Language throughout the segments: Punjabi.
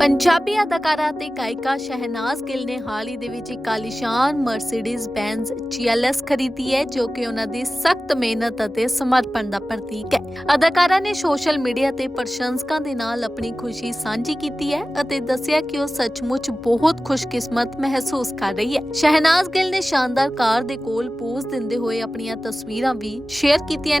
ਪੰਜਾਬੀ ਅਦਾਕਾਰਾ ਅਤੇ ਗਾਇਕਾ ਸ਼ਹਿਨਾਜ਼ ਗਿੱਲ ਨੇ ਹਾਲ ਹੀ ਦੇ ਵਿੱਚ ਇੱਕ ਆਲੀਸ਼ਾਨ ਮਰਸੀਡੀਜ਼ ਬੈਂਜ਼ GLS ਖਰੀਦੀ ਹੈ, ਜੋ ਕਿ ਉਹਨਾਂ ਦੀ ਸਖਤ ਮਿਹਨਤ ਅਤੇ ਸਮਰਪਣ ਦਾ ਪ੍ਰਤੀਕ ਹੈ। ਅਦਾਕਾਰਾ ਨੇ ਸੋਸ਼ਲ ਮੀਡੀਆ ਤੇ ਪ੍ਰਸ਼ੰਸਕਾਂ ਦੇ ਨਾਲ ਆਪਣੀ ਖੁਸ਼ੀ ਸਾਂਝੀ ਕੀਤੀ ਹੈ ਅਤੇ ਦੱਸਿਆ ਕਿ ਉਹ ਸੱਚਮੁੱਚ ਬਹੁਤ ਖੁਸ਼ਕਿਸਮਤ ਮਹਿਸੂਸ ਕਰ ਰਹੀ ਹੈ। ਸ਼ਹਿਨਾਜ਼ ਗਿੱਲ ਨੇ ਸ਼ਾਨਦਾਰ ਕਾਰ ਦੇ ਕੋਲ ਪੋਜ਼ ਦਿੰਦੇ ਹੋਏ ਆਪਣੀਆਂ ਤਸਵੀਰਾਂ ਵੀ ਸ਼ੇਅਰ ਕੀਤੀਆਂ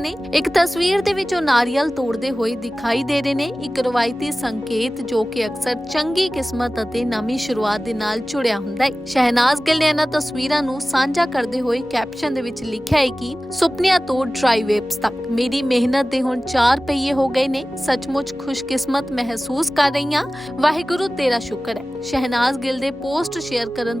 ਨੇ। ਇੱਕ ਤਸਵੀਰ ਦੇ ਵਿੱਚ ਉਹ ਨਾਰੀਅਲ ਤੋੜਦੇ ਹੋਏ ਦਿਖਾਈ ਦੇ ਰਹੇ ਨੇ। ਇੱਕ ਰਵਾਇਤੀ ਸੰਕੇਤ ਜੋ ਕਿ ਅਕਸਰ ਚੰਗੀ ਕਿਸਮਤ ਅਤੇ ਨਵੀਂ ਸ਼ੁਰੂਆਤ ਦੇ ਨਾਲ ਜੁੜਿਆ ਹੁੰਦਾ ਹੈ। ਸ਼ਹਿਨਾਜ਼ ਗਿੱਲ ਨੇ ਇਹਨਾਂ ਤਸਵੀਰਾਂ ਨੂੰ ਸਾਂਝਾ ਕਰਦੇ ਹੋਏ ਕੈਪਸ਼ਨ ਦੇ ਵਿੱਚ ਲਿਖਿਆ ਹੈ ਕਿ ਸੁਪਨਿਆਂ ਤੋਂ ਡਰਾਈ ਤੱਕ। ਮੇਰੀ ਮਿਹਨਤ ਦੇ ਹੁਣ 4 ਪਹੀਏ ਹੋ ਗਏ ਨੇ। ਸੱਚਮੁੱਚ ਖੁਸ਼ਕਿਸਮਤ ਮਹਿਸੂਸ ਕਰ ਰਹੀ ਹਾਂ ਵਾਹਿਗੁਰੂ, ਤੇਰਾ ਸ਼ੁਕਰ ਹੈ। ਸ਼ਹਿਨਾਜ਼ ਗਿੱਲ ਦੇ ਪੋਸਟ ਸ਼ੇਅਰ ਕਰਨ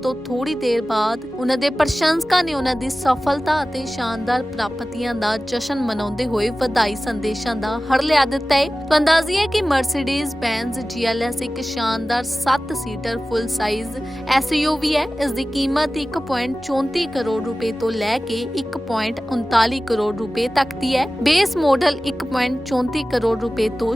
ਤੋਂ ਥੋੜੀ ਦੇਰ ਬਾਅਦ ਉਹਨਾਂ ਦੇ ਪ੍ਰਸ਼ੰਸਕਾਂ ਨੇ ਉਹਨਾਂ ਦੀ ਸਫਲਤਾ ਅਤੇ ਸ਼ਾਨਦਾਰ ਪ੍ਰਾਪਤੀਆਂ ਦਾ ਜਸ਼ਨ ਮਨਾਉਂਦੇ ਹੋਏ ਵਧਾਈ ਸੰਦੇਸ਼ਾਂ ਦਾ ਹੜ ਲਿਆ ਦਿੱਤਾ ਹੈ। ਤਾਂ ਅੰਦਾਜ਼ੀ ਹੈ ਕਿ ਮਰਸੀਡੀਜ਼ ਬੈਂਜ਼ GLS ਇੱਕ ਸ਼ਾਨਦਾਰ 7 ਸੀਟਰ ਫੁੱਲ ਸਾਈਜ਼ SUV ਹੈ। ਇਸ ਦੀ ਕੀਮਤ 1.34 ਕਰੋੜ ਰੁਪਏ ਤੋਂ ਲੈ ਕੇ 1.39 ਕਰੋੜ ਰੁਪਏ ਤੱਕ ਦੀ ਹੈ। ਬੇਸ ਮਾਡਲ 1.34 ਕਰੋੜ ਰੁਪਏ ਤੋਂ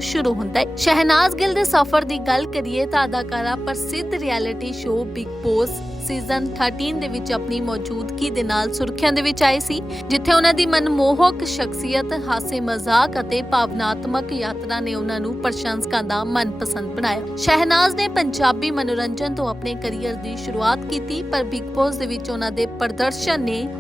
ਸ਼ੁਰੂ ਹੁੰਦਾ ਹੈ। ਸ਼ਹਿਨਾਜ਼ ਗਿੱਲ ਦੇ ਸਫ਼ਰ ਦੀ ਗੱਲ ਕਰੀਏ ਤਾਂ ਅਦਾਕਾਰਾ ਪ੍ਰਸਿੱਧ reality show Bigg Boss season 13 ਦੇ ਵਿੱਚ ਆਪਣੀ ਮੌਜੂਦਗੀ ਦੇ ਨਾਲ ਸੁਰਖੀਆਂ ਦੇ ਵਿੱਚ ਆਏ ਸੀ, ਜਿੱਥੇ ਉਹਨਾਂ ਦੀ ਮਨਮੋਹਕ ਸ਼ਖਸੀਅਤ ਹਾਸੇ ਮਜ਼ਾਕ ਅਤੇ ਭਾਵਨਾਤਮਕ ਯਾਤਰਾ ਨੇ ਉਹਨਾਂ ਨੂੰ ਪ੍ਰਸ਼ੰਸਕਾਂ ਦਾ ਮਨਪਸੰਦ ਬਣਾਇਆ। ਸ਼ਹਿਨਾਜ਼ ਨੇ ਪੰਜਾਬੀ ਮਨੋਰੰਜਨ ਤੋਂ ਆਪਣੇ ਕੈਰੀਅਰ ਦੀ ਸ਼ੁਰੂਆਤ ਕੀਤੀ, ਪਰ ਬਿਗ ਬੌਸ ਦੇ ਵਿੱਚ ਉਹਨਾਂ ਦੇ ਪ੍ਰਦਰਸ਼ਨ ਨੇ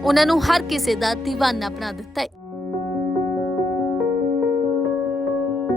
ਉਹਨਾਂ ਨੂੰ ਹਰ ਕਿਸੇ ਦਾ دیਵਾਨਾ ਬਣਾ ਦਿੱਤਾ ਹੈ।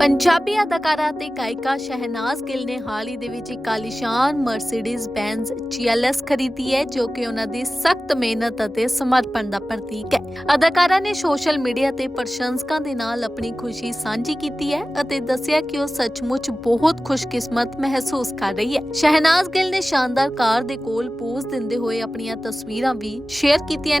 ਪੰਜਾਬੀ ਅਦਾਕਾਰਾ ਅਤੇ ਗਾਇਕਾ ਸ਼ਹਿਨਾਜ਼ ਗਿੱਲ ਨੇ ਹਾਲ ਹੀ ਦੇ ਵਿੱਚ ਇੱਕ ਆਲੀਸ਼ਾਨ ਮਰਸੀਡੀਜ਼ ਬੈਂਜ਼ GLS ਖਰੀਦੀ ਹੈ, ਜੋ ਕਿ ਉਹਨਾਂ ਦੀ ਸਖਤ ਮਿਹਨਤ ਅਤੇ ਸਮਰਪਣ ਦਾ ਪ੍ਰਤੀਕ ਹੈ। ਅਦਾਕਾਰਾ ਨੇ ਸੋਸ਼ਲ ਮੀਡੀਆ ਤੇ ਪ੍ਰਸ਼ੰਸਕਾਂ ਦੇ ਨਾਲ ਆਪਣੀ ਖੁਸ਼ੀ ਸਾਂਝੀ ਕੀਤੀ ਹੈ ਅਤੇ ਦੱਸਿਆ ਕਿ ਉਹ ਸੱਚਮੁੱਚ ਬਹੁਤ ਖੁਸ਼ਕਿਸਮਤ ਮਹਿਸੂਸ ਕਰ ਰਹੀ ਹੈ। ਸ਼ਹਿਨਾਜ਼ ਗਿੱਲ ਨੇ ਸ਼ਾਨਦਾਰ ਕਾਰ ਦੇ ਕੋਲ ਪੋਜ਼ ਦਿੰਦੇ ਹੋਏ ਆਪਣੀਆਂ ਤਸਵੀਰਾਂ ਵੀ ਸ਼ੇਅਰ ਕੀਤੀਆਂ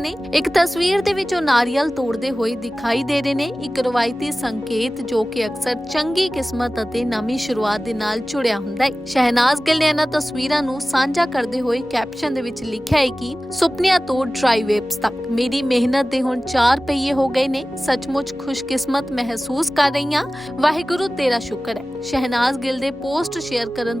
ਨੇ। ਇੱਕ ਤਸਵੀਰ ਦੇ ਵਿੱਚ ਉਹ ਨਾਰੀਅਲ ਤੋੜਦੇ ਹੋਏ ਦਿਖਾਈ ਦੇ ਰਹੇ ਨੇ। ਇੱਕ ਰਵਾਇਤੀ ਸੰਕੇਤ ਜੋ ਕਿ ਅਕਸਰ ਚੰਗੀ ਕਿਸਮਤ ਅਤੇ ਨਵੀਂ ਸ਼ੁਰੂਆਤ ਦੇ ਨਾਲ ਜੁੜਿਆ ਹੁੰਦਾ ਹੈ। ਸ਼ਹਿਨਾਜ਼ ਗਿੱਲ ਨੇ ਇਹਨਾਂ ਤਸਵੀਰਾਂ ਨੂੰ ਸਾਂਝਾ ਕਰਦੇ ਹੋਏ ਕੈਪਸ਼ਨ ਦੇ ਵਿੱਚ ਲਿਖਿਆ ਹੈ ਕਿ ਸੁਪਨਿਆਂ ਤੋਂ ਡਰਾਈ ਵੇਵਸ ਤੱਕ। ਮੇਰੀ ਮਿਹਨਤ ਦੇ ਹੁਣ ਚਾਰ ਪਹੀਏ ਹੋ ਗਏ ਨੇ। ਸੱਚਮੁੱਚ ਖੁਸ਼ਕਿਸਮਤ ਮਹਿਸੂਸ ਕਰ ਰਹੀ ਹਾਂ ਵਾਹਿਗੁਰੂ, ਤੇਰਾ ਸ਼ੁਕਰ ਹੈ। ਸ਼ਹਿਨਾਜ਼ ਗਿੱਲ ਦੇ ਪੋਸਟ ਸ਼ੇਅਰ ਕਰਨ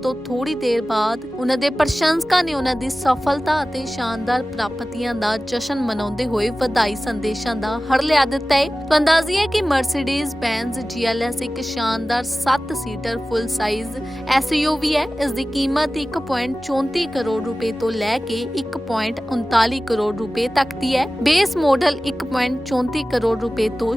ਤੋਂ ਥੋੜੀ ਦੇਰ ਬਾਅਦ ਉਹਨਾਂ ਦੇ ਪ੍ਰਸ਼ੰਸਕਾਂ ਨੇ ਉਹਨਾਂ ਦੀ ਸਫਲਤਾ ਅਤੇ ਸ਼ਾਨਦਾਰ ਪ੍ਰਾਪਤੀਆਂ ਦਾ ਜਸ਼ਨ ਮਨਾਉਂਦੇ ਹੋਏ ਵਧਾਈ ਸੰਦੇਸ਼ਾਂ ਦਾ ਹੜ ਲਿਆ ਦਿੱਤਾ ਹੈ। ਤਾਂ ਅੰਦਾਜ਼ੀ ਹੈ ਕਿ ਮਰਸੀਡੀਜ਼ ਬੈਂਜ਼ GLS ਇੱਕ ਸ਼ਾਨਦਾਰ 7 ਸੀਟਰ ਫੁੱਲ ਸਾਈਜ਼ SUV ਹੈ। ਇਸ ਦੀ ਕੀਮਤ 1.34 ਕਰੋੜ ਰੁਪਏ ਤੋਂ ਲੈ ਕੇ 1.39 ਕਰੋੜ ਰੁਪਏ ਤੱਕ ਦੀ ਹੈ। ਬੇਸ ਮਾਡਲ 1.34 ਕਰੋੜ ਰੁਪਏ ਤੋਂ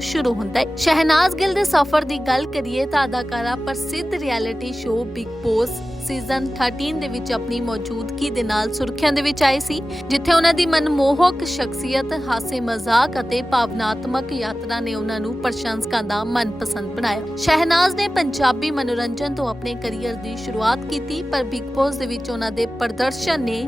ਸ਼ੁਰੂ ਹੁੰਦਾ ਹੈ। ਸ਼ਹਿਨਾਜ਼ ਗਿੱਲ ਦੇ ਸਫ਼ਰ ਦੀ ਗੱਲ ਕਰੀਏ ਤਾਂ ਅਦਾਕਾਰਾ ਪ੍ਰਸਿੱਧ reality show Bigg Boss season 13 ਦੇ ਵਿੱਚ ਆਪਣੀ ਮੌਜੂਦਗੀ ਦੇ ਨਾਲ ਸੁਰਖੀਆਂ ਦੇ ਵਿੱਚ ਆਏ ਸੀ, ਜਿੱਥੇ ਉਹਨਾਂ ਦੀ ਮਨਮੋਹਕ ਸ਼ਖਸੀਅਤ ਹਾਸੇ ਮਜ਼ਾਕ ਅਤੇ ਭਾਵਨਾਤਮਕ ਯਾਤਰਾ ਨੇ ਉਹਨਾਂ ਨੂੰ ਪ੍ਰਸ਼ੰਸਕਾਂ ਦਾ ਮਨਪਸੰਦ ਬਣਾਇਆ। ਸ਼ਹਿਨਾਜ਼ ਨੇ ਪੰਜਾਬੀ ਮਨੋਰੰਜਨ ਤੋਂ ਆਪਣੇ ਕੈਰੀਅਰ ਦੀ ਸ਼ੁਰੂਆਤ ਕੀਤੀ, ਪਰ ਬਿਗ ਬੌਸ ਦੇ ਵਿੱਚ ਉਹਨਾਂ ਦੇ ਪ੍ਰਦਰਸ਼ਨ ਨੇ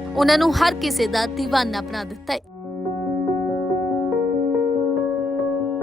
ਉਹਨਾਂ ਨੂੰ ਹਰ ਕਿਸੇ ਦਾ دیਵਾਨਾ ਬਣਾ ਦਿੱਤਾ ਹੈ।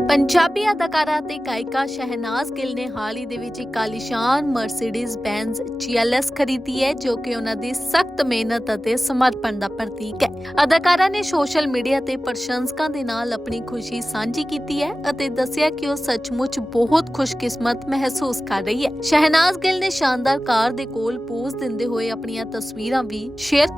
ਪੰਜਾਬੀ ਅਦਾਕਾਰਾ ਤੇ ਗਾਇਕਾ ਸ਼ਹਿਨਾਜ਼ ਗਿੱਲ ਨੇ ਹਾਲ ਹੀ ਦੇ ਵਿੱਚ ਇੱਕ ਆਲੀਸ਼ਾਨ ਮਰਸੀਡੀਜ਼ ਬੈਂਜ਼ GLS ਖਰੀਦੀ ਹੈ, ਜੋ ਕਿ ਉਹਨਾਂ ਦੀ ਸਖਤ ਮਿਹਨਤ ਅਤੇ ਸਮਰਪਣ ਦਾ ਪ੍ਰਤੀਕ ਹੈ। ਅਦਾਕਾਰਾ ਨੇ ਸੋਸ਼ਲ ਮੀਡੀਆ ਤੇ ਪ੍ਰਸ਼ੰਸਕਾਂ ਦੇ ਨਾਲ ਆਪਣੀ ਖੁਸ਼ੀ ਸਾਂਝੀ ਕੀਤੀ ਹੈ ਅਤੇ ਦੱਸਿਆ ਕਿ ਉਹ ਸੱਚਮੁੱਚ ਬਹੁਤ ਖੁਸ਼ਕਿਸਮਤ ਮਹਿਸੂਸ ਕਰ ਰਹੀ ਹੈ। ਸ਼ਹਿਨਾਜ਼ ਗਿੱਲ ਨੇ ਸ਼ਾਨਦਾਰ ਕਾਰ ਦੇ ਕੋਲ ਪੋਜ਼ ਦਿੰਦੇ ਹੋਏ ਆਪਣੀਆਂ ਤਸਵੀਰਾਂ ਵੀ ਸ਼ੇਅਰ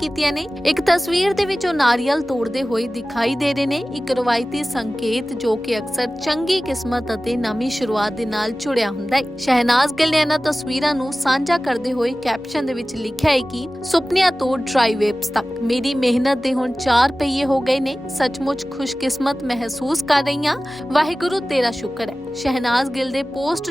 ਕੀਤੀਆਂ ਨੇ। ਇੱਕ ਤਸਵੀਰ ਦੇ ਵਿੱਚ ਉਹ ਨਾਰੀਅਲ ਤੋੜਦੇ ਹੋਏ ਦਿਖਾਈ ਦੇ ਰਹੇ ਨੇ। ਇੱਕ ਰਵਾਇਤੀ ਸੰਕੇਤ ਜੋ ਕਿ ਅਕਸਰ ਚੰਗੀ ਕਿਸਮਤ ਅਤੇ ਨਵੀਂ ਸ਼ੁਰੂਆਤ ਦੇ ਨਾਲ ਜੁੜਿਆ ਹੁੰਦਾ ਹੈ। ਸ਼ਹਿਨਾਜ਼ ਗਿੱਲ ਨੇ ਇਹਨਾਂ ਤਸਵੀਰਾਂ ਨੂੰ ਸਾਂਝਾ ਕਰਦੇ ਹੋਏ ਕੈਪਸ਼ਨ ਦੇ ਵਿੱਚ ਲਿਖਿਆ ਹੈ ਕਿ ਸੁਪਨਿਆਂ ਤੋਂ ਡਰਾਈ ਵੇਵਸ ਤੱਕ। ਮੇਰੀ ਮਿਹਨਤ ਦੇ ਹੁਣ 4 ਪਹੀਏ ਹੋ ਗਏ ਨੇ। ਸੱਚਮੁੱਚ ਖੁਸ਼ਕਿਸਮਤ ਮਹਿਸੂਸ ਕਰ ਰਹੀ ਹਾਂ ਵਾਹਿਗੁਰੂ, ਤੇਰਾ ਸ਼ੁਕਰ ਹੈ। ਸ਼ਹਿਨਾਜ਼ ਗਿੱਲ ਦੇ ਪੋਸਟ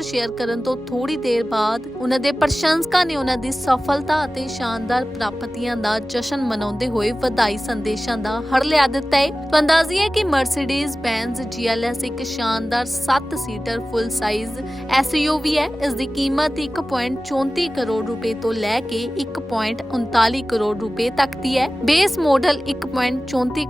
ਸ਼ੇਅਰ ਕਰਨ ਤੋਂ ਥੋੜੀ ਦੇਰ ਬਾਅਦ ਉਹਨਾਂ ਦੇ ਪ੍ਰਸ਼ੰਸਕਾਂ ਨੇ ਉਹਨਾਂ ਦੀ ਸਫਲਤਾ ਅਤੇ ਸ਼ਾਨਦਾਰ ਪ੍ਰਾਪਤੀਆਂ ਦਾ ਜਸ਼ਨ ਮਨਾਉਂਦੇ ਹੋਏ ਵਧਾਈ ਸੰਦੇਸ਼ਾਂ ਦਾ ਹਰ ਲਿਆ ਦਿੱਤਾ ਹੈ। ਤਾਂ ਅੰਦਾਜ਼ੀ ਹੈ ਕਿ ਮਰਸੀਡੀਜ਼ ਬੈਂਜ਼ GLS ਇੱਕ ਸ਼ਾਨਦਾਰ 7 ਸੀਟਰ ਫੁੱਲ ਸਾਈਜ਼ SUV ਹੈ। ਇਸ ਦੀ ਕੀਮਤ 1.34 ਕਰੋੜ ਰੁਪਏ ਤੋਂ ਲੈ ਕੇ 1.39 ਕਰੋੜ ਰੁਪਏ ਤੱਕ ਦੀ ਹੈ। ਬੇਸ ਮਾਡਲ 1.34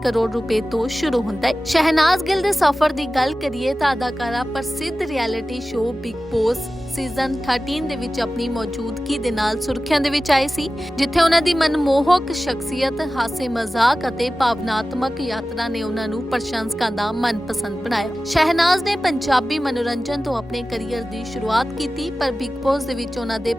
ਕਰੋੜ ਰੁਪਏ ਤੋਂ ਸ਼ੁਰੂ ਹੁੰਦਾ ਹੈ। ਸ਼ਹਿਨਾਜ਼ ਗਿੱਲ ਦੇ ਸਫ਼ਰ ਦੀ ਗੱਲ ਕਰੀਏ ਤਾਂ ਅਦਾਕਾਰਾ ਪ੍ਰਸਿੱਧ reality show Bigg Boss season 13 ਦੇ ਵਿੱਚ ਆਪਣੀ ਮੌਜੂਦਗੀ ਦੇ ਨਾਲ ਸੁਰਖੀਆਂ ਦੇ ਵਿੱਚ ਆਏ ਸੀ, ਜਿੱਥੇ ਉਹਨਾਂ ਦੀ ਮਨਮੋਹਕ ਸ਼ਖਸੀਅਤ ਹਾਸੇ ਮਜ਼ਾਕ ਅਤੇ ਭਾਵਨਾਤਮਕ ਯਾਤਰਾ ਨੇ ਉਹਨਾਂ ਨੂੰ ਪ੍ਰਸ਼ੰਸਕਾਂ ਦਾ ਮਨਪਸੰਦ ਬਣਾਇਆ। ਸ਼ਹਿਨਾਜ਼ ਨੇ ਪੰਜਾਬੀ ਮਨੋਰੰਜਨ ਤੋਂ ਆਪਣੇ ਕੈਰੀਅਰ ਦੀ ਸ਼ੁਰੂਆਤ ਕੀਤੀ, ਪਰ ਬਿਗ ਬੌਸ ਦੇ ਵਿੱਚ ਉਹਨਾਂ ਦੇ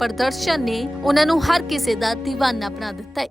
ਪ੍ਰਦਰਸ਼ਨ ਨੇ ਉਹਨਾਂ ਨੂੰ ਹਰ ਕਿਸੇ ਦਾ دیਵਾਨਾ ਬਣਾ ਦਿੱਤਾ ਹੈ।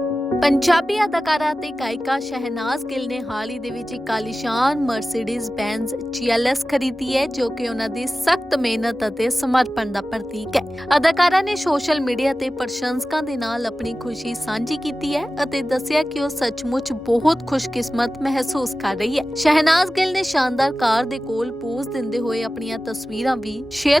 ਪੰਜਾਬੀ ਅਦਾਕਾਰਾ ਤੇ ਗਾਇਕਾ ਸ਼ਹਿਨਾਜ਼ ਗਿੱਲ ਨੇ ਹਾਲ ਹੀ ਦੇ ਵਿੱਚ ਇੱਕ ਆਲੀਸ਼ਾਨ ਮਰਸੀਡੀਜ਼ ਬੈਂਜ਼ GLS ਖਰੀਦੀ ਹੈ, ਜੋ ਕਿ ਉਹਨਾਂ ਦੀ ਸਖਤ ਮਿਹਨਤ ਅਤੇ ਸਮਰਪਣ ਦਾ ਪ੍ਰਤੀਕ ਹੈ। ਅਦਾਕਾਰਾ ਨੇ ਸੋਸ਼ਲ ਮੀਡੀਆ ਤੇ ਪ੍ਰਸ਼ੰਸਕਾਂ ਦੇ ਨਾਲ ਆਪਣੀ ਖੁਸ਼ੀ ਸਾਂਝੀ ਕੀਤੀ ਹੈ ਅਤੇ ਦੱਸਿਆ ਕਿ ਉਹ ਸੱਚਮੁੱਚ ਬਹੁਤ ਖੁਸ਼ਕਿਸਮਤ ਮਹਿਸੂਸ ਕਰ ਰਹੀ ਹੈ। ਸ਼ਹਿਨਾਜ਼ ਗਿੱਲ ਨੇ ਸ਼ਾਨਦਾਰ ਕਾਰ ਦੇ ਕੋਲ ਪੋਜ਼ ਦਿੰਦੇ ਹੋਏ ਆਪਣੀਆਂ ਤਸਵੀਰਾਂ ਵੀ ਸ਼ੇਅਰ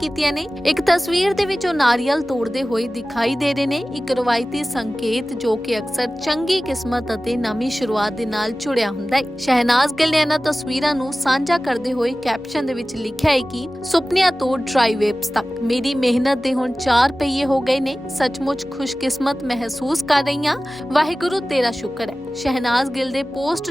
ਕੀਤੀਆਂ ਨੇ। ਇੱਕ ਤਸਵੀਰ ਦੇ ਵਿੱਚ ਉਹ ਨਾਰੀਅਲ ਤੋੜਦੇ ਹੋਏ ਦਿਖਾਈ ਦੇ ਰਹੇ ਨੇ। ਇੱਕ ਰਵਾਇਤੀ ਸੰਕੇਤ ਜੋ ਕਿ ਅਕਸਰ ਚੰਗੀ ਕਿਸਮਤ ਅਤੇ ਨਵੀਂ ਸ਼ੁਰੂਆਤ ਦੇ ਨਾਲ ਜੁੜਿਆ ਹੁੰਦਾ ਹੈ। ਸ਼ਹਿਨਾਜ਼ ਗਿੱਲ ਨੇ ਇਹਨਾਂ ਤਸਵੀਰਾਂ ਨੂੰ ਸਾਂਝਾ ਕਰਦੇ ਹੋਏ ਕੈਪਸ਼ਨ ਦੇ ਵਿੱਚ ਲਿਖਿਆ ਹੈ ਕਿ ਸੁਪਨਿਆਂ ਤੋਂ ਡਰਾਈ ਵੇਵਸ ਤੱਕ। ਮੇਰੀ ਮਿਹਨਤ ਦੇ ਹੁਣ ਚਾਰ ਪਹੀਏ ਹੋ ਗਏ ਨੇ। ਸੱਚਮੁੱਚ ਖੁਸ਼ਕਿਸਮਤ ਮਹਿਸੂਸ ਕਰ ਰਹੀ ਹਾਂ ਵਾਹਿਗੁਰੂ, ਤੇਰਾ ਸ਼ੁਕਰ ਹੈ। ਸ਼ਹਿਨਾਜ਼ ਗਿੱਲ ਦੇ ਪੋਸਟ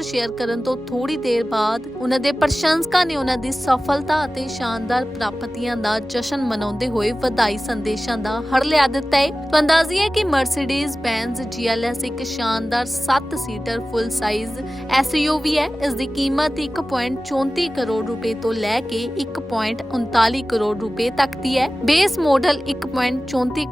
ਸ਼ੇਅਰ ਕਰਨ ਤੋਂ ਥੋੜੀ ਦੇਰ ਬਾਅਦ ਉਹਨਾਂ ਦੇ ਪ੍ਰਸ਼ੰਸਕਾਂ ਨੇ ਉਹਨਾਂ ਦੀ ਸਫਲਤਾ ਅਤੇ ਸ਼ਾਨਦਾਰ ਪ੍ਰਾਪਤੀਆਂ ਦਾ ਜਸ਼ਨ ਮਨਾਉਂਦੇ ਹੋਏ ਵਧਾਈ ਸੰਦੇਸ਼ਾਂ ਦਾ ਹਰ ਲਿਆ ਦਿੱਤਾ ਹੈ। ਅੰਦਾਜ਼ੀ ਹੈ ਕਿ ਮਰਸੀਡੀਜ਼ ਬੈਂਜ਼ GLS ਇੱਕ ਸ਼ਾਨਦਾਰ 7 ਸੀਟਰ ਫੁੱਲ ਸਾਈਜ਼ SUV ਹੈ। ਇਸ ਦੀ ਕੀਮਤ 1.34 ਕਰੋੜ ਰੁਪਏ ਤੋਂ ਲੈ ਕੇ 1.39 ਕਰੋੜ ਰੁਪਏ ਤੱਕ ਦੀ ਹੈ। ਬੇਸ ਮਾਡਲ 1.34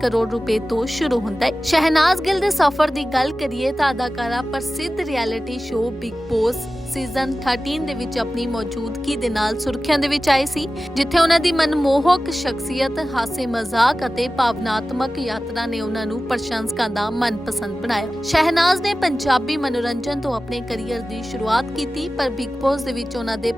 ਕਰੋੜ ਰੁਪਏ ਤੋਂ ਸ਼ੁਰੂ ਹੁੰਦਾ ਹੈ। ਸ਼ਹਿਨਾਜ਼ ਗਿੱਲ ਦੇ ਸਫ਼ਰ ਦੀ ਗੱਲ ਕਰੀਏ ਤਾਂ ਅਦਾਕਾਰਾ ਪ੍ਰਸਿੱਧ reality show Bigg Boss season 13 ਦੇ ਵਿੱਚ ਆਪਣੀ ਮੌਜੂਦਗੀ ਦੇ ਨਾਲ ਸੁਰਖੀਆਂ ਦੇ ਵਿੱਚ ਆਏ ਸੀ, ਜਿੱਥੇ ਉਹਨਾਂ ਦੀ ਮਨਮੋਹਕ ਸ਼ਖਸੀਅਤ ਹਾਸੇ ਮਜ਼ਾਕ ਅਤੇ ਭਾਵਨਾਤਮਕ ਯਾਤਰਾ ਨੇ ਉਹਨਾਂ ਨੂੰ ਪ੍ਰਸ਼ੰਸਕਾਂ ਦਾ ਮਨਪਸੰਦ ਬਣਾਇਆ। ਸ਼ਹਿਨਾਜ਼ ਨੇ ਪੰਜਾਬੀ ਮਨੋਰੰਜਨ ਤੋਂ ਆਪਣੇ ਕੈਰੀਅਰ ਦੀ ਸ਼ੁਰੂਆਤ ਕੀਤੀ, ਪਰ ਬਿਗ ਬੌਸ ਦੇ ਵਿੱਚ ਉਹਨਾਂ ਦੇ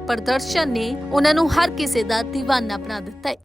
ਪ੍ਰਦਰਸ਼ਨ ਨੇ ਉਹਨਾਂ ਨੂੰ ਹਰ ਕਿਸੇ ਦਾ دیਵਾਨਾ ਬਣਾ ਦਿੱਤਾ ਹੈ।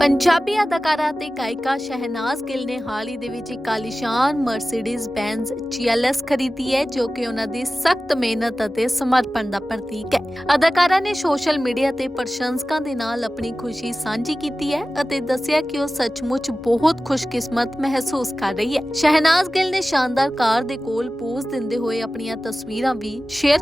ਪੰਜਾਬੀ ਅਦਾਕਾਰਾ ਤੇ ਗਾਇਕਾ ਸ਼ਹਿਨਾਜ਼ ਗਿੱਲ ਨੇ ਹਾਲ ਹੀ ਦੇ ਵਿੱਚ ਇੱਕ ਆਲੀਸ਼ਾਨ ਮਰਸੀਡੀਜ਼ ਬੈਂਜ਼ GLS ਖਰੀਦੀ ਹੈ, ਜੋ ਕਿ ਉਹਨਾਂ ਦੀ ਸਖਤ ਮਿਹਨਤ ਅਤੇ ਸਮਰਪਣ ਦਾ ਪ੍ਰਤੀਕ ਹੈ। ਅਦਾਕਾਰਾ ਨੇ ਸੋਸ਼ਲ ਮੀਡੀਆ ਤੇ ਪ੍ਰਸ਼ੰਸਕਾਂ ਦੇ ਨਾਲ ਆਪਣੀ ਖੁਸ਼ੀ ਸਾਂਝੀ ਕੀਤੀ ਹੈ ਅਤੇ ਦੱਸਿਆ ਕਿ ਉਹ ਸੱਚਮੁੱਚ ਬਹੁਤ ਖੁਸ਼ਕਿਸਮਤ ਮਹਿਸੂਸ ਕਰ ਰਹੀ ਹੈ। ਸ਼ਹਿਨਾਜ਼ ਗਿੱਲ ਨੇ ਸ਼ਾਨਦਾਰ ਕਾਰ ਦੇ ਕੋਲ ਪੋਜ਼ ਦਿੰਦੇ ਹੋਏ ਆਪਣੀਆਂ ਤਸਵੀਰਾਂ ਵੀ ਸ਼ੇਅਰ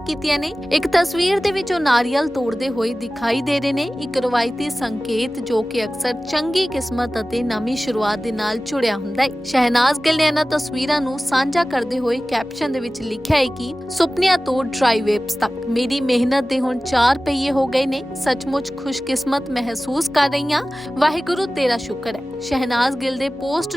ਕੀਤੀਆਂ ਨੇ। ਇੱਕ ਤਸਵੀਰ ਦੇ ਵਿੱਚ ਉਹ ਨਾਰੀਅਲ ਤੋੜਦੇ ਹੋਏ ਦਿਖਾਈ ਦੇ ਰਹੇ ਨੇ। ਇੱਕ ਰਵਾਇਤੀ ਸੰਕੇਤ ਜੋ ਕਿ ਅਕਸਰ ਚੰਗੀ ਕਿਸਮਤ ਅਤੇ ਨਵੀਂ ਸ਼ੁਰੂਆਤ ਦੇ ਨਾਲ ਜੁੜਿਆ ਹੁੰਦਾ ਹੈ। ਸ਼ਹਿਨਾਜ਼ ਗਿੱਲ ਨੇ ਇਹਨਾਂ ਤਸਵੀਰਾਂ ਨੂੰ ਸਾਂਝਾ ਕਰਦੇ ਹੋਏ ਕੈਪਸ਼ਨ ਦੇ ਵਿੱਚ ਲਿਖਿਆ ਹੈ ਕਿ ਸੁਪਨਿਆਂ ਤੋਂ ਡਰਾਈ ਵੇਵਸ ਤੱਕ। ਮੇਰੀ ਮਿਹਨਤ ਦੇ ਹੁਣ ਚਾਰ ਪਹੀਏ ਹੋ ਗਏ ਨੇ। ਸੱਚਮੁੱਚ ਖੁਸ਼ਕਿਸਮਤ ਮਹਿਸੂਸ ਕਰ ਰਹੀ ਹਾਂ ਵਾਹਿਗੁਰੂ, ਤੇਰਾ ਸ਼ੁਕਰ ਹੈ। ਸ਼ਹਿਨਾਜ਼ ਗਿੱਲ ਦੇ ਪੋਸਟ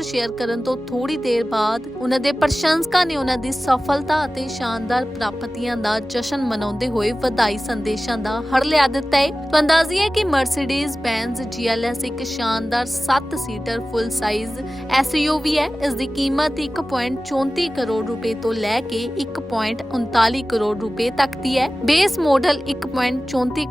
ਸ਼ੇਅਰ ਕਰਨ ਤੋਂ ਥੋੜੀ ਦੇਰ ਬਾਅਦ ਉਹਨਾਂ ਦੇ ਪ੍ਰਸ਼ੰਸਕਾਂ ਨੇ ਉਹਨਾਂ ਦੀ ਸਫਲਤਾ ਅਤੇ ਸ਼ਾਨਦਾਰ ਪ੍ਰਾਪਤੀਆਂ ਦਾ ਜਸ਼ਨ ਮਨਾਉਂਦੇ ਹੋਏ ਵਧਾਈ ਸੰਦੇਸ਼ਾਂ ਦਾ ਹੜ ਲਿਆ ਦਿੱਤਾ ਹੈ। ਅੰਦਾਜ਼ੀ ਹੈ ਕਿ ਮਰਸੀਡੀਜ਼ ਬੈਂਜ਼ GLS ਇੱਕ ਸ਼ਾਨਦਾਰ 7 ਸੀਟਰ ਫੁੱਲ ਸਾਈਜ਼ SUV ਹੈ। ਇਸ ਦੀ ਕੀਮਤ 1.34 ਕਰੋੜ ਰੁਪਏ ਤੋਂ ਲੈ ਕੇ 1.39 ਕਰੋੜ ਰੁਪਏ ਤੱਕ ਦੀ ਹੈ। ਬੇਸ ਮਾਡਲ 1.34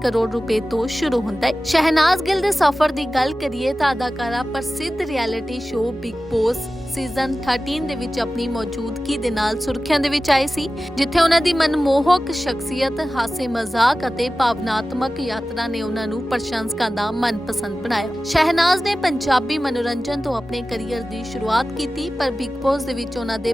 ਕਰੋੜ ਰੁਪਏ ਤੋਂ ਸ਼ੁਰੂ ਹੁੰਦਾ ਹੈ। ਸ਼ਹਿਨਾਜ਼ ਗਿੱਲ ਦੇ ਸਫ਼ਰ ਦੀ ਗੱਲ ਕਰੀਏ ਤਾਂ ਅਦਾਕਾਰਾ ਪ੍ਰਸਿੱਧ reality show Bigg Boss season 13 ਦੇ ਵਿੱਚ ਆਪਣੀ ਮੌਜੂਦਗੀ ਦੇ ਨਾਲ ਸੁਰਖੀਆਂ ਦੇ ਵਿੱਚ ਆਏ ਸੀ, ਜਿੱਥੇ ਉਹਨਾਂ ਦੀ ਮਨਮੋਹਕ ਸ਼ਖਸੀਅਤ ਹਾਸੇ ਮਜ਼ਾਕ ਅਤੇ ਭਾਵਨਾਤਮਕ ਯਾਤਰਾ ਨੇ ਉਹਨਾਂ ਨੂੰ ਪ੍ਰਸ਼ੰਸਕਾਂ ਦਾ ਮਨਪਸੰਦ ਬਣਾਇਆ। ਸ਼ਹਿਨਾਜ਼ ਨੇ ਪੰਜਾਬੀ ਮਨੋਰੰਜਨ ਤੋਂ ਆਪਣੇ ਕੈਰੀਅਰ ਦੀ ਸ਼ੁਰੂਆਤ ਕੀਤੀ, ਪਰ ਬਿਗ ਬੌਸ ਦੇ ਵਿੱਚ ਉਹਨਾਂ ਦੇ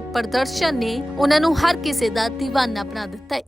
ਪ੍ਰਦਰਸ਼ਨ ਨੇ ਉਹਨਾਂ ਨੂੰ ਹਰ ਕਿਸੇ ਦਾ دیਵਾਨਾ ਬਣਾ ਦਿੱਤਾ ਹੈ।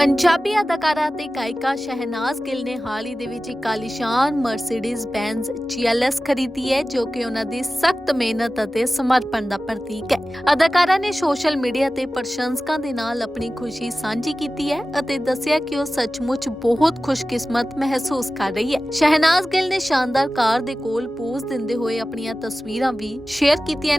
ਪੰਜਾਬੀ ਅਦਾਕਾਰਾ ਤੇ ਗਾਇਕਾ ਸ਼ਹਿਨਾਜ਼ ਗਿੱਲ ਨੇ ਹਾਲ ਹੀ ਦੇ ਵਿੱਚ ਇੱਕ ਆਲੀਸ਼ਾਨ ਮਰਸੀਡੀਜ਼ ਬੈਂਜ਼ GLS ਖਰੀਦੀ ਹੈ, ਜੋ ਕਿ ਉਹਨਾਂ ਦੀ ਸਖਤ ਮਿਹਨਤ ਅਤੇ ਸਮਰਪਣ ਦਾ ਪ੍ਰਤੀਕ ਹੈ। ਅਦਾਕਾਰਾ ਨੇ ਸੋਸ਼ਲ ਮੀਡੀਆ ਤੇ ਪ੍ਰਸ਼ੰਸਕਾਂ ਦੇ ਨਾਲ ਆਪਣੀ ਖੁਸ਼ੀ ਸਾਂਝੀ ਕੀਤੀ ਹੈ ਅਤੇ ਦੱਸਿਆ ਕਿ ਉਹ ਸੱਚਮੁੱਚ ਬਹੁਤ ਖੁਸ਼ਕਿਸਮਤ ਮਹਿਸੂਸ ਕਰ ਰਹੀ ਹੈ। ਸ਼ਹਿਨਾਜ਼ ਗਿੱਲ ਨੇ ਸ਼ਾਨਦਾਰ ਕਾਰ ਦੇ ਕੋਲ ਪੋਜ਼ ਦਿੰਦੇ ਹੋਏ ਆਪਣੀਆਂ ਤਸਵੀਰਾਂ ਵੀ ਸ਼ੇਅਰ ਕੀਤੀਆਂ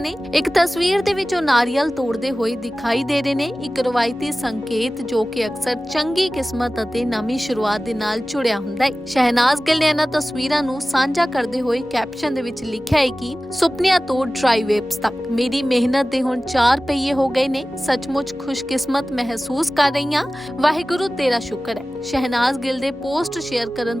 ਨੇ। ਇੱਕ ਤਸਵੀਰ ਦੇ ਵਿੱਚ ਉਹ ਨਾਰੀਅਲ ਤੋੜਦੇ ਹੋਏ ਦਿਖਾਈ ਦੇ ਰਹੇ ਨੇ। ਇੱਕ ਰਵਾਇਤੀ ਸੰਕੇਤ ਜੋ ਕਿ ਅਕਸਰ ਚੰਗੀ ਕਿਸਮਤ ਅਤੇ ਨਵੀਂ ਸ਼ੁਰੂਆਤ ਦੇ ਨਾਲ ਜੁੜਿਆ ਹੁੰਦਾ ਹੈ। ਸ਼ਹਿਨਾਜ਼ ਗਿੱਲ ਨੇ ਇਹਨਾਂ ਤਸਵੀਰਾਂ ਨੂੰ ਸਾਂਝਾ ਕਰਦੇ ਹੋਏ ਕੈਪਸ਼ਨ ਦੇ ਵਿੱਚ ਲਿਖਿਆ ਹੈ ਕਿ ਸੁਪਨਿਆਂ ਤੋਂ ਡਰਾਈ ਤੱਕ। ਮੇਰੀ ਮਿਹਨਤ ਦੇ ਹੁਣ ਚਾਰ ਪਹੀਏ ਹੋ ਗਏ ਨੇ। ਸੱਚਮੁੱਚ ਖੁਸ਼ਕਿਸਮਤ ਮਹਿਸੂਸ ਕਰ ਰਹੀ ਹਾਂ ਵਾਹਿਗੁਰੂ, ਤੇਰਾ ਸ਼ੁਕਰ ਹੈ। ਸ਼ਹਿਨਾਜ਼ ਗਿੱਲ ਦੇ ਪੋਸਟ ਸ਼ੇਅਰ ਕਰਨ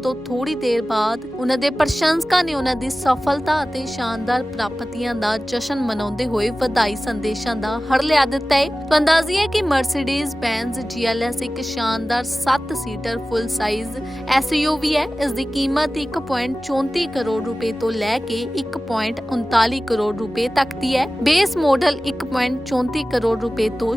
ਤੋਂ ਥੋੜੀ ਦੇਰ ਬਾਅਦ ਉਹਨਾਂ ਦੇ ਪ੍ਰਸ਼ੰਸਕਾਂ ਨੇ ਉਹਨਾਂ ਦੀ ਸਫਲਤਾ ਅਤੇ ਸ਼ਾਨਦਾਰ ਪ੍ਰਾਪਤੀਆਂ ਦਾ ਜਸ਼ਨ ਮਨਾਉਂਦੇ ਹੋਏ ਵਧਾਈ ਸੰਦੇਸ਼ਾਂ ਦਾ ਹੜ ਲਿਆ ਦਿੱਤਾ ਹੈ। ਤਾਂ ਅੰਦਾਜ਼ੀ ਹੈ ਕਿ ਮਰਸੀਡੀਜ਼ ਬੈਂਜ਼ GLS ਇੱਕ ਸ਼ਾਨਦਾਰ 7 ਸੀਟਰ ਫੁੱਲ ਸਾਈਜ਼ ਐਸਯੂਵੀ ਹੈ। ਇਸ ਦੀ ਕੀਮਤ 1.34 ਕਰੋੜ ਰੁਪਏ ਤੋਂ ਲੈ ਕੇ 1.39 ਕਰੋੜ ਰੁਪਏ ਤੱਕ ਦੀ ਹੈ। ਬੇਸ ਮਾਡਲ 1.34 ਕਰੋੜ ਰੁਪਏ ਤੋਂ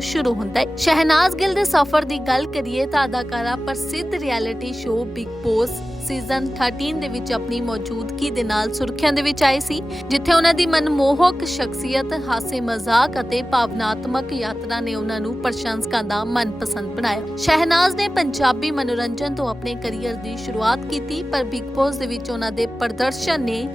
ਸ਼ੁਰੂ ਹੁੰਦਾ ਹੈ। ਸ਼ਹਿਨਾਜ਼ ਗਿੱਲ ਦੇ ਸਫ਼ਰ ਦੀ ਗੱਲ ਕਰੀਏ ਤਾਂ ਅਦਾਕਾਰਾ ਪ੍ਰਸਿੱਧ reality show Bigg Boss season 13 ਦੇ ਵਿੱਚ ਆਪਣੀ ਮੌਜੂਦਗੀ ਦੇ ਨਾਲ ਸੁਰਖੀਆਂ ਦੇ ਵਿੱਚ ਆਏ ਸੀ, ਜਿੱਥੇ ਉਹਨਾਂ ਦੀ ਮਨਮੋਹਕ ਸ਼ਖਸੀਅਤ ਹਾਸੇ ਮਜ਼ਾਕ ਅਤੇ ਭਾਵਨਾਤਮਕ ਯਾਤਰਾ ਨੇ ਉਹਨਾਂ ਨੂੰ ਪ੍ਰਸ਼ੰਸਕਾਂ ਦਾ ਮਨਪਸੰਦ ਬਣਾਇਆ। ਸ਼ਹਿਨਾਜ਼ ਨੇ ਪੰਜਾਬੀ ਮਨੋਰੰਜਨ ਤੋਂ ਆਪਣੇ ਕੈਰੀਅਰ ਦੀ ਸ਼ੁਰੂਆਤ ਕੀਤੀ, ਪਰ ਬਿਗ ਬੌਸ ਦੇ ਵਿੱਚ ਉਹਨਾਂ ਦੇ ਪ੍ਰਦਰਸ਼ਨ ਨੇ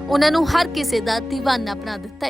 ਉਹਨਾਂ ਨੂੰ ਹਰ ਕਿਸੇ ਦਾ دیਵਾਨਾ ਬਣਾ ਦਿੱਤਾ ਹੈ।